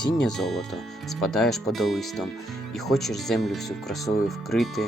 осіннє золото, спадаєш подолистом і хочеш землю всю красою вкрити.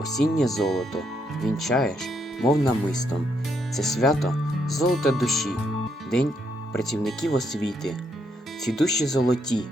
Осіннє золото вінчаєш, мов намистом. Це свято золото душі, день працівників освіти. Ці душі золоті,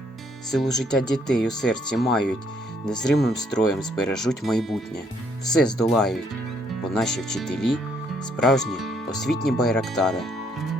силу життя дітей у серці мають, незримим строєм збережуть майбутнє, все здолають, бо наші вчителі справжні освітні байрактари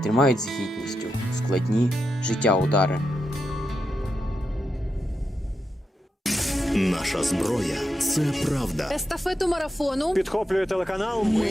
тримають з гідністю складні життя удари. Наша зброя це правда. Естафету марафону Підхоплює телеканал Ми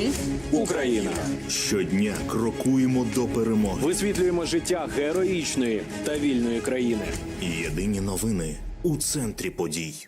Україна. Щодня крокуємо до перемоги. Висвітлюємо життя героїчної та вільної країни. Єдині новини у центрі подій.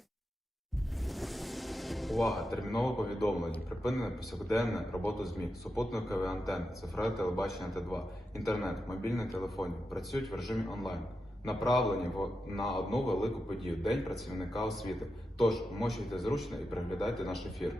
Увага! Термінове повідомлення. Припинене повсякденне роботу ЗМІ, супутникові антенни, цифрове телебачення Т2, інтернет, мобільний телефон працюють в режимі онлайн. Направлені на одну велику подію День працівника освіти. Тож вмощуйте зручно і переглядайте наш ефір.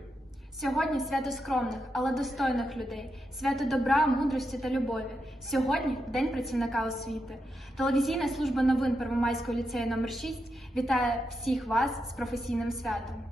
Сьогодні свято скромних, але достойних людей, свято добра, мудрості та любові. Сьогодні День працівника освіти. Телевізійна служба новин Первомайського ліцею номер 6 вітає всіх вас з професійним святом.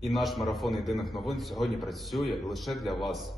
І наш марафон єдиних новин сьогодні працює лише для вас.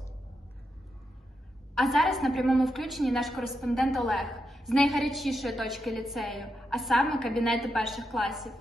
А зараз на прямому включенні наш кореспондент Олег з найгарячішої точки ліцею, а саме кабінети перших класів.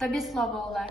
Тобі слово, Олег.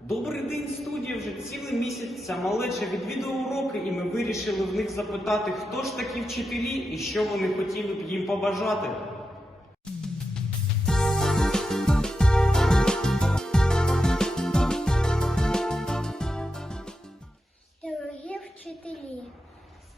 Добрий день, студія. Вже цілий місяць ця малеча відвідує уроки, і ми вирішили в них запитати, хто ж такі вчителі і що вони хотіли б їм побажати.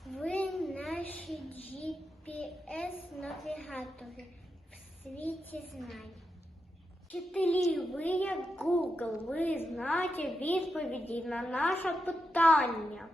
Ви наші GPS-навігатори в світі знань. Вчителі, ви як Google, ви знаєте відповіді на наше питання.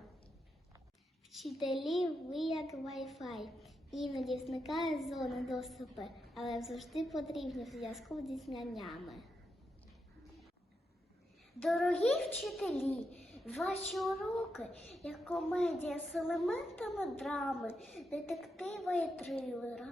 Вчителі, ви як Wi-Fi. Іноді зникає зона доступу, але завжди потрібні в зв'язку зі знаннями. Дорогі вчителі, ваші уроки як комедія з елементами драми, детектива і трилера.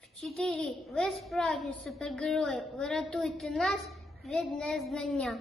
Вчителі, ви справді супергерої, ви рятуйте нас від незнання.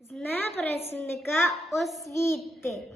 З працівника освіти.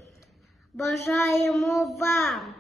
Бажаємо вам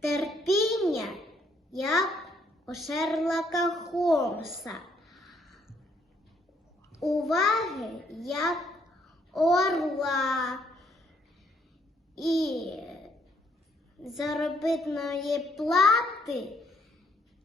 терпіння, як у Шерлока Холмса уваги як орла і заробітної плати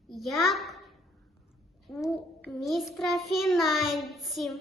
як у міністра фінансів.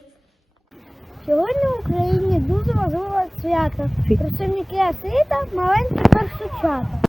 Сьогодні в Україні дуже важливе свято. Працівники освіта маленькі першочата.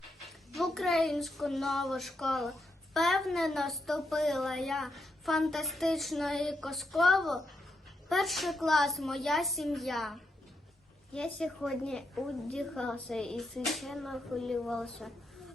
В українську нову школу впевнено вступила я фантастично і казково. Перший клас моя сім'я. Я сьогодні удихався і звичайно хвилювався.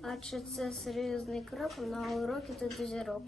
А чи це серйозний крок на уроки та до зірок?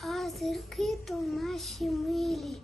А зірки то наші милі,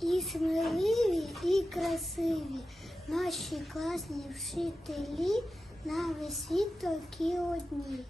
і сміливі, і красиві. Наші класні вчителі на весь світ такі одні.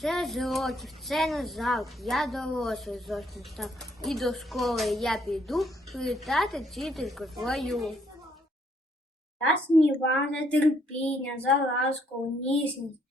Це з це не завк, я дорослий зовсім став. І до школи я піду привітати вчительку свою. Я сміла за терпіння, за ласку, ніжність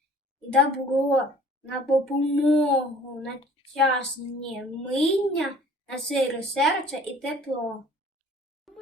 і добро, на допомогу, на часні миння, на сире серце і тепло.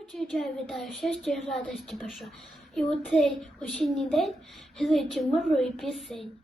Чай вітаю щастя і радості бажаю. І у цей осінній день зичу миру і пісень.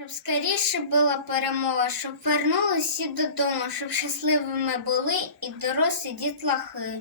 Щоб скоріше була перемога, щоб вернулися всі додому, щоб щасливими були і дорослі дітлахи.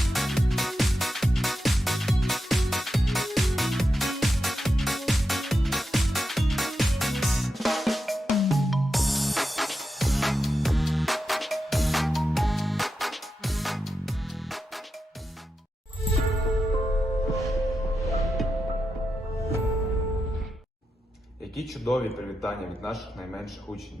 Чудові привітання від наших найменших учнів.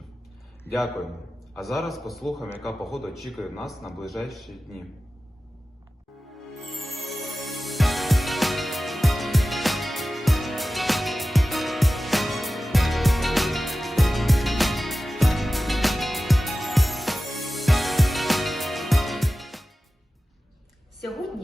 Дякуємо. А зараз послухаємо, яка погода очікує нас на ближайші дні.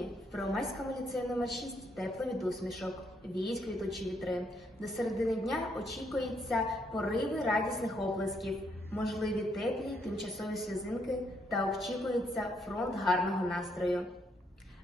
Сьогодні в Первомайському ліцеї номер 6 тепло від усмішок, віють квітучі вітри. До середини дня очікується пориви радісних оплесків, можливі теплі тимчасові сльозинки та очікується фронт гарного настрою.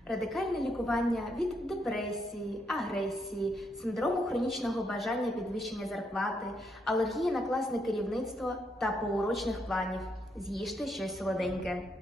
Радикальне лікування від депресії, агресії, синдрому хронічного бажання підвищення зарплати, алергії на класне керівництво та поурочних планів. З'їжте щось солоденьке.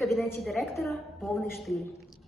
Кабінеті директора повний штиль.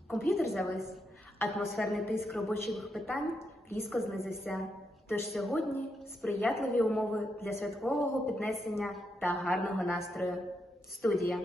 Комп'ютер завис. Атмосферний тиск робочих питань різко знизився. Тож сьогодні сприятливі умови для святкового піднесення та гарного настрою. Студія.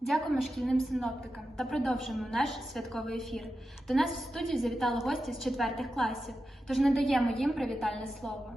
Дякуємо шкільним синоптикам та продовжуємо наш святковий ефір. До нас в студію завітали гості з четвертих класів, тож надаємо їм привітальне слово.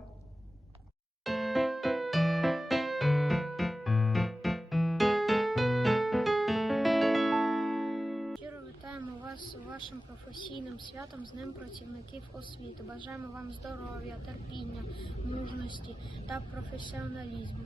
Вашим професійним святом з Днем працівників освіти. Бажаємо вам здоров'я, терпіння, мужності та професіоналізму.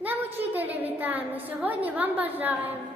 Нам учителі вітаємо. Сьогодні вам бажаємо.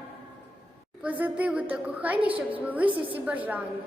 Позитиву та кохання, щоб збулися всі бажання.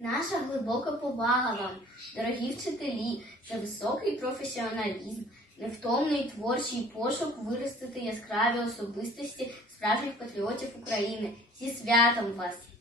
Наша глибока повага вам, дорогі вчителі, за високий професіоналізм, невтомний творчий пошук виростити яскраві особистості справжніх патріотів України. Зі святом вас!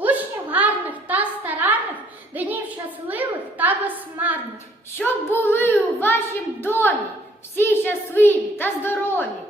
Учнів гарних та старанних, днів щасливих та безсмертних, щоб були у вашім домі всі щасливі та здорові.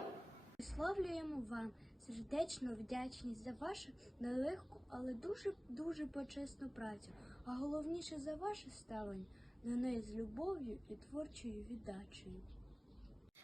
Висловлюємо вам сердечну вдячність за вашу нелегку, але дуже дуже почесну працю, а головніше за ваше ставлення до неї з любов'ю і творчою віддачею.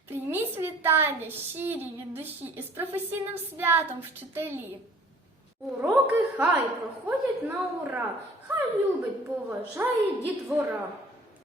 Прийміть вітання щирі від душі і з професійним святом вчителі. Уроки хай проходять на ура, хай любить, поважає дітвора.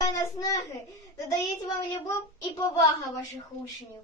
Наснаги додають вам любов і повага ваших учнів,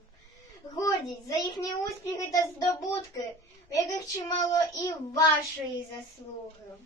гордість за їхні успіхи та здобутки, в яких чимало і вашої заслуги.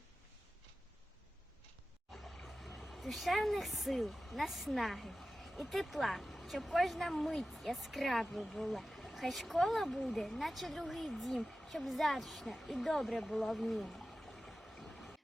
Душевних сил, наснаги і тепла, щоб кожна мить яскравою була. Хай школа буде, наче другий дім, щоб затишно і добре було в ній.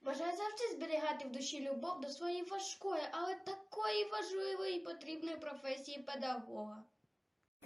Бажаю завжди зберігати в душі любов до своєї важкої, але такої важливої і потрібної професії педагога.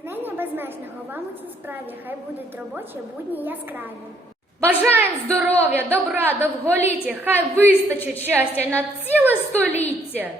Натхнення безмежного вам у цій справі, хай будуть робочі будні яскраві. Бажаємо здоров'я, добра, довголіття, хай вистачить щастя на ціле століття.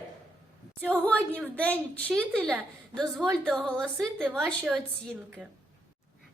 Сьогодні, в день вчителя, дозвольте оголосити ваші оцінки.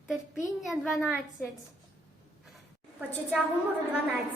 Терпіння 12. Почуття гумору 12.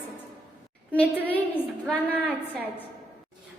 Мітливість 12.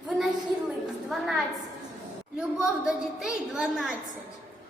Винахідливість 12. Любов до дітей 12.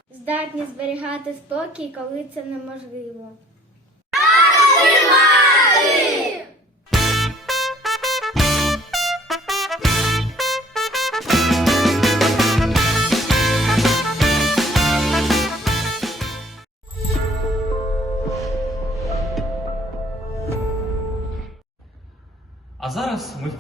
Здатність зберігати спокій, коли це неможливо.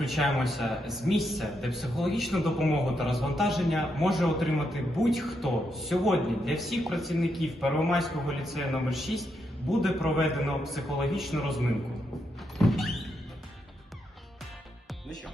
Зараз включаємося з місця, де психологічну допомогу та розвантаження може отримати будь-хто. Сьогодні для всіх працівників Первомайського ліцею номер 6 буде проведено психологічну розминку. Ну що,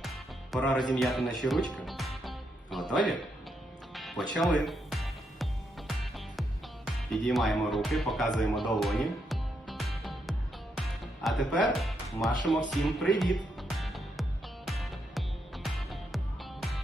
пора розім'яти наші ручки. Готові? Почали. Підіймаємо руки, показуємо долоні. А тепер машемо всім привіт.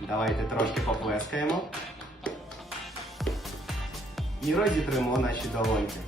Давайте трошки поплескаємо. І розітримо наші долоньки.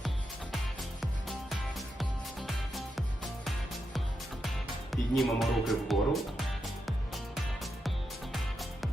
Піднімемо руки вгору.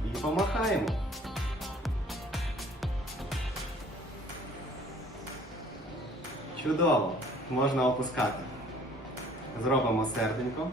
І помахаємо. Чудово! Можна опускати. Зробимо серденько.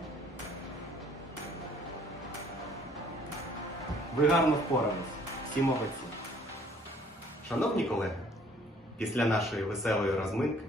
Ви гарно впорались. Всі молодці. Шановні колеги, після нашої веселої розминки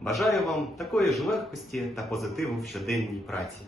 бажаю вам такої ж легкості та позитиву в щоденній праці.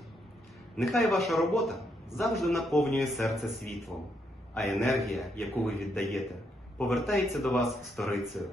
Нехай ваша робота завжди наповнює серце світлом, а енергія, яку ви віддаєте, повертається до вас сторицею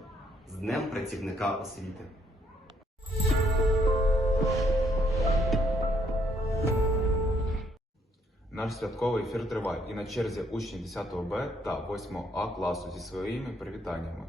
з Днем працівника освіти. Наш святковий ефір триває і на черзі учні 10 Б та 8 А класу зі своїми привітаннями.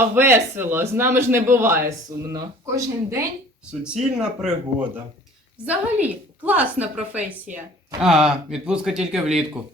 А весело, з нами ж не буває сумно. Кожен день Суцільна пригода. взагалі класна професія. А, відпустка тільки влітку.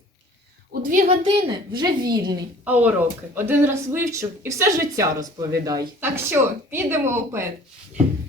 У дві години вже вільний, а уроки один раз вивчив і все життя розповідай. Так що, підемо у ПЕД?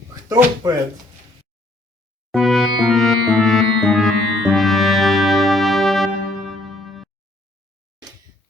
Хто пет?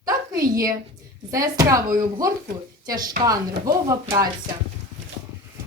Так і є. За яскравою обгорткою тяжка нервова праця.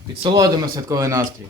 Підсолодимо святковий настрій.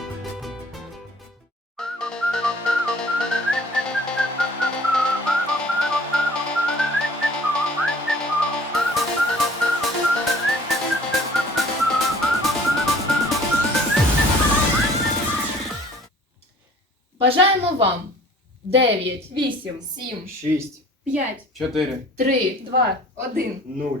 Вам 9, 8, 7, Шість. 5, Чотири. 3, 2, 1. Нуль.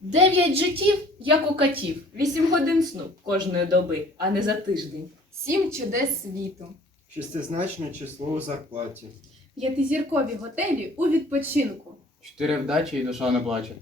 9 життів, як у котів. 8 годин сну кожної доби, а не за тиждень. 7 чудес світу. Шестизначне число у зарплаті. П'ятизіркові готелі у відпочинку. Чотири вдачі і душа не плаче.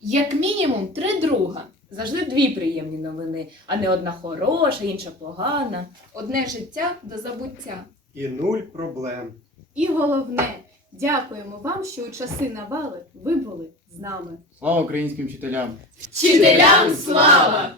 Як мінімум три друга. Завжди дві приємні новини, а не одна хороша, інша погана. Одне життя до забуття. І нуль проблем. І головне, дякуємо вам, що у часи навали ви були з нами. Слава українським вчителям! Вчителям слава!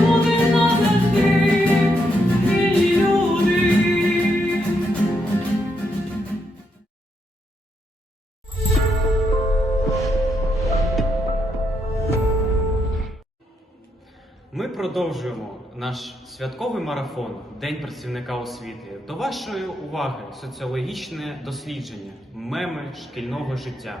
День працівника освіти. До вашої уваги соціологічне дослідження меми шкільного життя,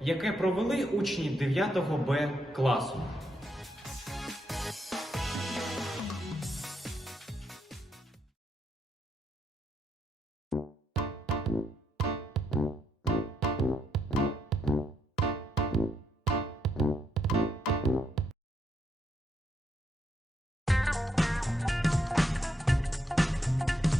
яке провели учні 9 Б класу.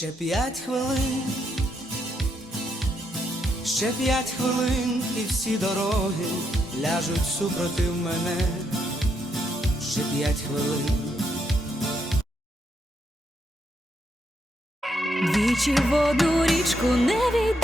Ще п'ять хвилин, ще п'ять хвилин, і всі дороги ляжуть супротив мене. Ще п'ять хвилин. Двічі воду річку не війдеш,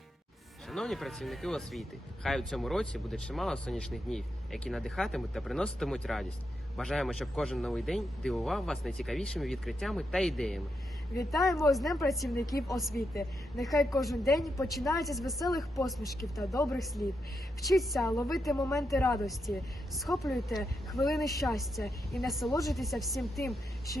Шановні працівники освіти, хай у цьому році буде чимало сонячних днів, які надихатимуть та приноситимуть радість. Бажаємо, щоб кожен новий день дивував вас найцікавішими відкриттями та ідеями. Вітаємо з Днем працівників освіти. Нехай кожен день починається з веселих посмішків та добрих слів. Вчіться ловити моменти радості, схоплюйте хвилини щастя і насолоджуйтеся всім тим, що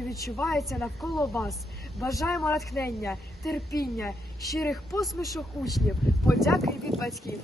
відчувається навколо вас. Бажаємо натхнення, терпіння, щирих посмішок учнів, подяки від батьків.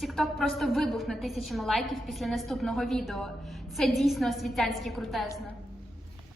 Тікток просто вибухне тисячами лайків після наступного відео. Це дійсно освітянське крутезно.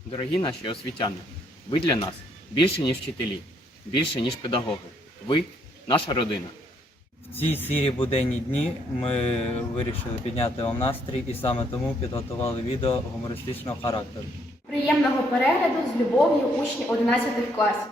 Дорогі наші освітяни, ви для нас більше, ніж вчителі, більше, ніж педагоги. Ви наша родина. В ці сірі буденні дні ми вирішили підняти вам настрій і саме тому підготували відео гумористичного характеру. Приємного перегляду з любов'ю учні 11 класів.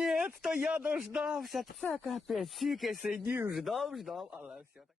Наконець-то я дождався. Це капець, тільки сидів, ждав, ждав, але все так.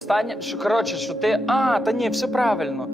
Останнє, що коротше, що ти. А, та ні, все правильно.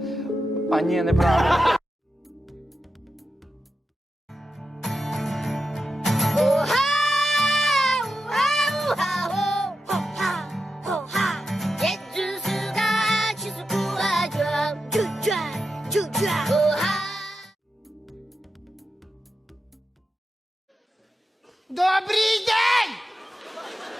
А ні, неправильно.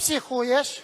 Психуєш?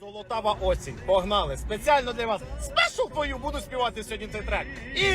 Золотава осінь. Погнали. Спеціально для вас. Спешу твою буду співати сьогодні цей трек. І.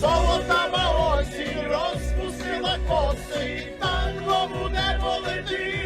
Золотава осінь розпустила коси, і танго буде полети.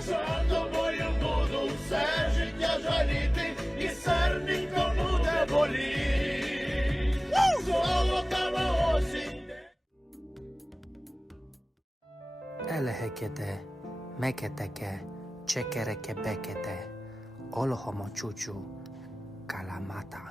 За тобою буду все життя жаліти, і серденько буде боліти. Золотава Елегекете, мекетеке, чекерекебекете, olohомочучу, каламата,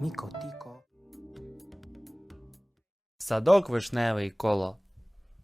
мікотіко. Садок вишневий коло.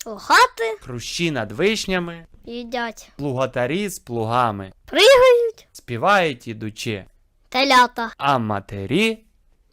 Лохати Хрущі над вишнями, їдять, плуготарі з плугами. пригають, Співають ідучи, телята а матері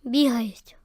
бігають.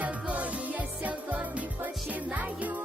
Сьогодні, я сьогодні починаю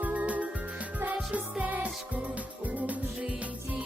першу стежку у житті.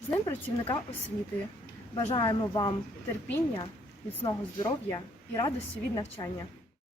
З Днем працівника освіти бажаємо вам терпіння, міцного здоров'я і радості від навчання.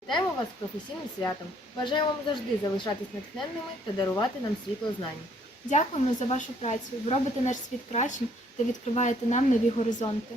Вітаємо вас з професійним святом. Бажаємо вам завжди залишатись натхненними та дарувати нам світло знань. Дякуємо за вашу працю. Ви робите наш світ кращим та відкриваєте нам нові горизонти.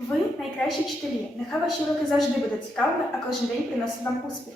Ви найкращі вчителі. Нехай ваші уроки завжди будуть цікавими, а кожен день приносить вам успіх.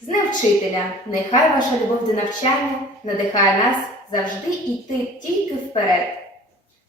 З Днем вчителя! Нехай ваша любов до навчання надихає нас завжди йти тільки вперед.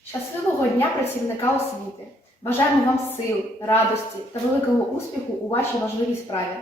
Щасливого дня працівника освіти! Бажаємо вам сил, радості та великого успіху у вашій важливій справі.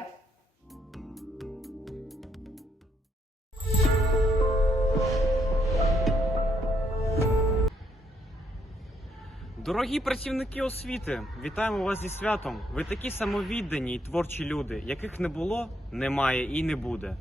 Дорогі працівники освіти, вітаємо вас зі святом. Ви такі самовіддані й творчі люди, яких не було, немає і не буде.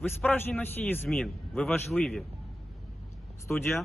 Ви справжні носії змін, ви важливі. Студія.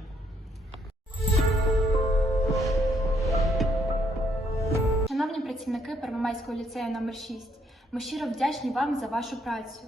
Шановні працівники Первомайського ліцею номер 6 ми щиро вдячні вам за вашу працю,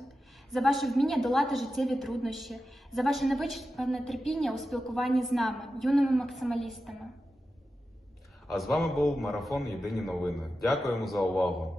за ваше вміння долати життєві труднощі, за ваше невичерпане терпіння у спілкуванні з нами, юними максималістами. А з вами був марафон Єдині новини. Дякуємо за увагу.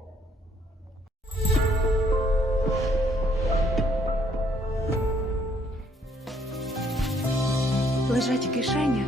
Лежать в кишенях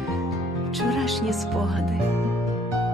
вчорашні спогади,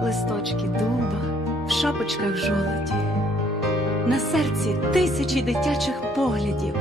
листочки дуба в шапочках жолоді, на серці тисячі дитячих поглядів,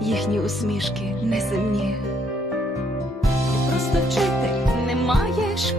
їхні усмішки неземні. Ти просто вчитель, не маєш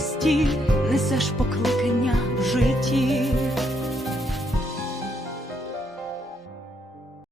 людської несеш поклик.